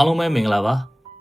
အားလုံးပဲမင်္ဂလာပါ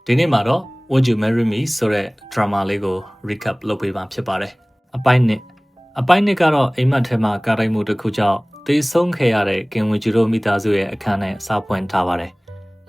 ဒီနေ့မှာတော့ Would You Marry Me ဆိုတဲ့ drama လေးကို recap လုပ်ပေးပါဖြစ်ပါတယ်အပိုင်းနှစ်အပိုင်းနှစ်ကတော့အိမ်မက်ထဲမှာကားတိုင်းမှုတစ်ခုကြောင့်တေဆုံးခဲ့ရတဲ့ကင်ဝီဂျူတို့မိသားစုရဲ့အခန်းနဲ့စာဖွင့်ထားပါတယ်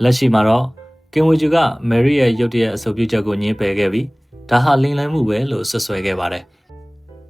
လက်ရှိမှာတော့ကင်ဝီဂျူက Mary ရဲ့ရုတ်တရက်အဆိုပြုချက်ကိုညှင်းပယ်ခဲ့ပြီးဒါဟာလိမ်လည်မှုပဲလို့ဆွဆွဲခဲ့ပါတယ်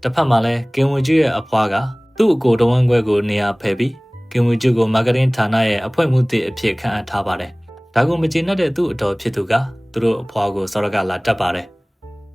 တစ်ဖက်မှာလည်းကင်ဝီဂျူရဲ့အဖွားကသူ့အကိုတဝန်းခွဲကိုနေရာဖယ်ပြီးကင်ဝီဂျူကိုမာကတင်ဌာနရဲ့အဖွဲ့မှုသစ်အဖြစ်ခန့်အပ်ထားပါတယ် ဒါကိုမကျေနပ်တဲ့သူ့အတော်ဖြစ်သူကသူတို့အဖွားကိုစောရကလာတက်ပါတယ်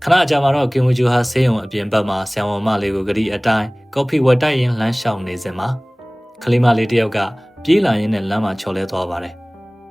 ခဏကြာမှာတော့ကင်ဝီဂျူဟာဆေးရုံအပြင်ဘက်မှာဆံဝမလေးကိုဂရီအတိုင်းကော်ဖီဝတ်တိုက်ရင်လမ်းလျှောက်နေစဉ်မှာကလေးမလေးတစ်ယောက်ကပြေးလာရင်းနဲ့လမ်းမှာချော်လဲသွားပါတယ်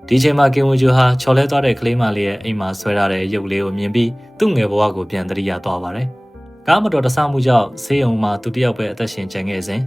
ဒီချိန်မှာကင်ဝီဂျူဟာချော်လဲသွားတဲ့ကလေးမလေးရဲ့အိမ်မှာဆွဲထားတဲ့ရုပ်လေးကိုမြင်ပြီးသူ့ငယ်ဘဝကိုပြန်သတိရသွားပါတယ်ကားမတော်တဆမှုကြောင့်ဆေးရုံမှာသူတယောက်ပဲအသက်ရှင်ကျန်ခဲ့စဉ်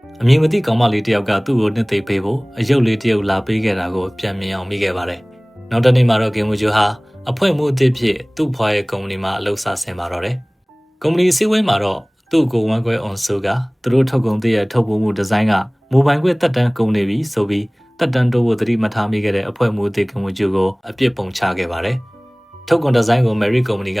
အမည်မသိကောင်မလေးတစ်ယောက်ကသူ့ကိုနှစ်သိမ့်ပေးဖို့အယုတ်လေးတစ်ယောက်လာပေးခဲ့တာကိုပြန်မြင်အောင်မိခဲ့ပါတယ်။ နောက်တစ်နေ့မှာတော့ကင်ဝူဂျူဟာအဖွဲ့မှုအသစ်ဖြစ်သူ့ဖွားရဲ့ကုမ္ပဏီမှာအလုပ်စဆင်ပါတော့တယ်။ကုမ္ပဏီစည်းဝေးမှာတော့သူ့ကိုဝမ်းခွဲအွန်ဆိုကသူတို့ထုတ်ကုန်သစ်ရဲ့ထုတ်ပိုးမှုဒီဇိုင်းကမိုဘိုင်းခွဲတက်တန်းကုန်နေပြီဆိုပြီးတက်တန်းတိုးဖို့သတိမထားမိခဲ့တဲ့အဖွဲ့မှုအသစ်ကင်ဝူဂျူကိုအပြစ်ပုံချခဲ့ပါတယ်။ထုတ်ကုန်ဒီဇိုင်းကို Mary ကုမ္ပဏီက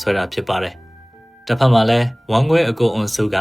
ဆွဲတာဖြစ်ပါတယ်။တစ်ဖက်မှာလည်းဝမ်းခွဲအကိုအွန်ဆိုက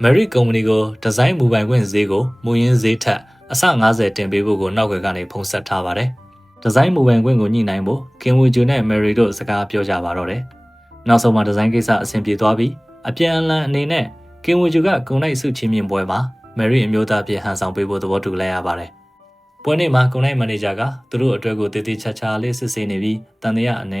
Mary ကုမ္ပဏီကိုဒီဇိုင်းမူပိုင်ခွင့်ဈေးကိုမူရင်းဈေးထက်အဆ90တင်ပေးဖို့ကိုနောက်ွယ်ကနေဖုံးဆက်ထားပါတယ်။ ဒီဇိုင်းမူပိုင်ခွင့်ကိုညှိနှိုင်းဖို့ကင်ဝီဂျူနဲ့ Mary တို့စကားပြောကြပါတော့တယ်။နောက်ဆုံးမှာဒီဇိုင်းကိစ္စအဆင်ပြေသွားပြီးအပြန်အလှန်အနေနဲ့ကင်ဝီဂျူကဂုံလိုက်စုချင်းမြင့်ပွဲမှာ Mary အမျိုးသားပြင်ဟန်ဆောင်ပေးဖို့သဘောတူလိုက်ရပါတယ်။ပွဲနေ့မှာဂုံလိုက်မန်နေဂျာကသူတို့အတွက်ကိုတည်တည်ချာချာလေးစစ်ဆေးနေပြီးတန်တရားအနှဲ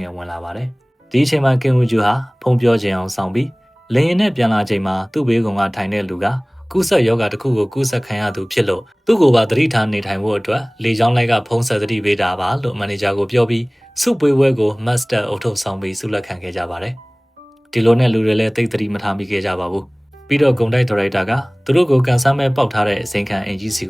ငယ်ဝင်လာပါတယ်။ဒီအချိန်မှာကင်ဝီဂျူဟာဖုံပြောခြင်းအောင်ဆောင်ပြီးလင်းရင်နဲ့ပြန်လာချိန်မှာသူ့ဘေးကောင်ကထိုင်တဲ့လူက ကုဆက်ယောဂတစ်ခုကိုကုဆက်ခံရသူဖြစ်လို့သူ့ကိုပါသတိထားနေထိုင်ဖို့အတွက်လေချောင်းလိုက်ကဖုံးဆက်သတိပေးတာပါလို့မန်နေဂျာကိုပြောပြီးစုပွေးပွဲကိုမတ်စတာအုပ်ထုပ်ဆောင်ပြီးဆုလက်ခံခဲ့ကြပါတယ်။ဒီလိုနဲ့လူတွေလည်းတိတ်သတိမထားမိခဲ့ကြပါဘူး။ပြီးတော့ဂုံတိုက်ဒါရိုက်တာကသူတို့ကိုကန်ဆန်းမဲ့ပေါက်ထားတဲ့အစိမ်းခံအင်ဂျီစီ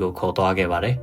ကိုခေါ်သွားခဲ့ပါတယ်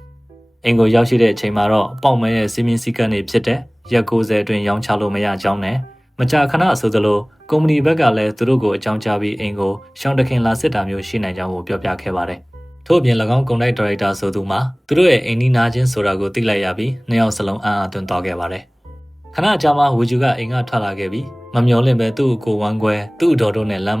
။အင်ကိုရောက်ရှိတဲ့အချိန်မှာတော့ပေါက်မဲရဲ့စီမင်းစည်းကမ်းတွေဖြစ်တဲ့ရက်90အတွင်းရောင်းချလို့မရကြောင်းနဲ့ မကြာခဏဆိုသလိုကုမ္ပဏီဘက်ကလည်းသူတို့ကိုအကြောင်းကြားပြီးအင်ကိုရှောင်းတခင်လာစစ်တာမျိုးရှိနိုင်ကြောင်းကိုပြောပြခဲ့ပါတယ်။ထို့အပြင်၎င်းကုန်တိုက်ဒါရိုက်တာဆိုသူမှာသူတို့ရဲ့အိမ်နီးနားချင်းဆိုတာကိုသိလိုက်ရပြီးနှစ်ယောက်စလုံးအံ့အားသွင်းသွားခဲ့ပါတယ်။ခဏကြာမှဝီဂျူကအိမ်ကထွက်လာခဲ့ပြီးမမျော်လင့်ပဲသူ့ကိုဝမ်းခွဲသူ့အတော်တို့နဲ့လမ်း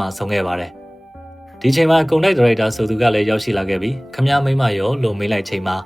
မှာဆုံခဲ့ပါတယ်။ဒီချိန်မှာကုန်တိုက်ဒါရိုက်တာဆိုသူကလည်းရောက်ရှိလာခဲ့ပြီးခမည်းမိမရောလို့မေးလိုက်ချိန်မှာ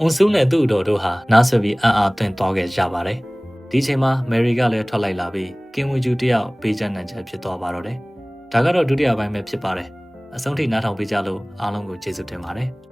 အွန်ဆူးနဲ့သူ့အတော်တို့ဟာနားဆွပြီးအံ့အားသွင်းသွားခဲ့ကြပါတယ်။ ဒီချိန်မှာမယ်ရီကလည်းထွက်လိုက်လာပြီးကင်ဝီဂျူတယောက်ပေးချက်နိုင်ချက်ဖြစ်သွားပါတော့တယ်။ဒါကတော့ဒုတိယပိုင်းပဲဖြစ်ပါတယ်။အဆုံးထိနားထောင်ပေးကြလို့အားလုံးကိုကျေးဇူးတင်ပါတယ်။